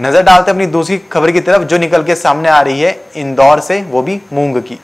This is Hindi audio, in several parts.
नज़र डालते हैं अपनी दूसरी खबर की तरफ़, जो निकल के सामने आ रही है इंदौर से, वो भी मूंग की।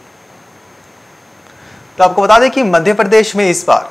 तो आपको बता दें कि मध्य प्रदेश में इस बार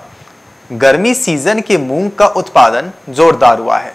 गर्मी सीज़न के मूंग का उत्पादन जोरदार हुआ है।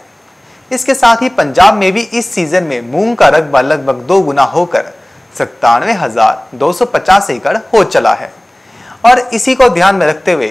इसके साथ ही पंजाब में भी इस सीज़न में मूंग का रकबा लगभग दो गुना होकर सत्तानवे हज़ार दो सौ पचास एकड़ हो चला है। और इसी को ध्यान में रखते हुए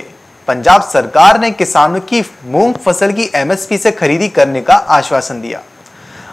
पंजाब सरकार ने किसानों की मूंग फ़सल की एमएसपी से खरीदी करने का आश्वासन दिया।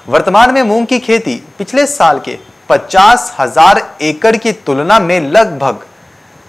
वर्तमान में मूंग की खेती पिछले साल के पचास हज़ार एकड़ की तुलना में लगभग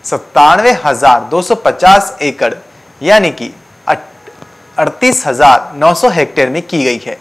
सत्तानवे हज़ार दो सौ पचास एकड़, यानी कि अड़तीस हज़ार नौ सौ हेक्टेयर में की गई है।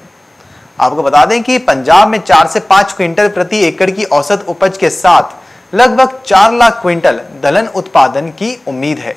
आपको बता दें कि पंजाब में चार से पाँच क्विंटल प्रति एकड़ की औसत उपज के साथ लगभग चार लाख क्विंटल दलहन उत्पादन की उम्मीद है।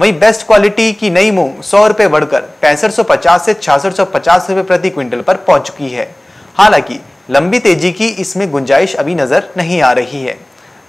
वहीं बेस्ट क्वालिटी की नई मूंग सौ रुपए बढ़कर पैंसठ सौ पचास से छियासठ सौ पचास प्रति क्विंटल पर पहुँच चुकी है। हालाँकि, लंबी तेज़ी की इसमें गुंजाइश अभी नज़र नहीं आ रही है।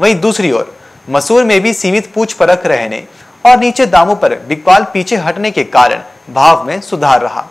वहीं दूसरी ओर, मसूर में भी सीमित पूछ परख रहने और नीचे दामों पर बिकवाल पीछे हटने के कारण भाव में सुधार रहा।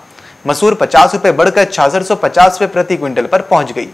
मसूर पचास रुपए बढ़कर छियासठ सौ पचास रुपए प्रति क्विंटल पर पहुँच गई।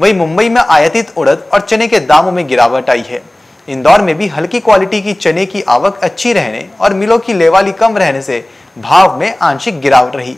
वहीं मुंबई में आयातित उड़द और चने के दामों में गिरावट आई है। इंदौर में भी हल्की क्वालिटी की चने की आवक अच्छी रहने और मिलों की लेवाली कम रहने से भाव में आंशिक गिरावट रही।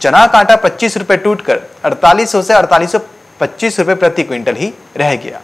चना कांटा पच्चीस रुपए टूटकर अड़तालीस से अड़तालीस पच्चीस रुपए प्रति क्विंटल ही रह गया।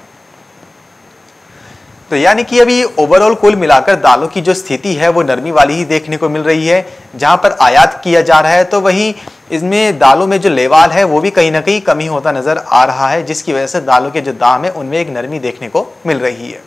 तो यानी कि अभी ओवरऑल कुल मिलाकर दालों की जो स्थिति है, वो नरमी वाली ही देखने को मिल रही है। जहाँ पर आयात किया जा रहा है तो वहीं इसमें दालों में जो लेवाल है, वो भी कहीं ना कहीं कमी होता नज़र आ रहा है, जिसकी वजह से दालों के जो दाम है, उनमें एक नरमी देखने को मिल रही है।